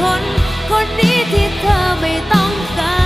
คน คนนี้ที่เธอไม่ต้องการ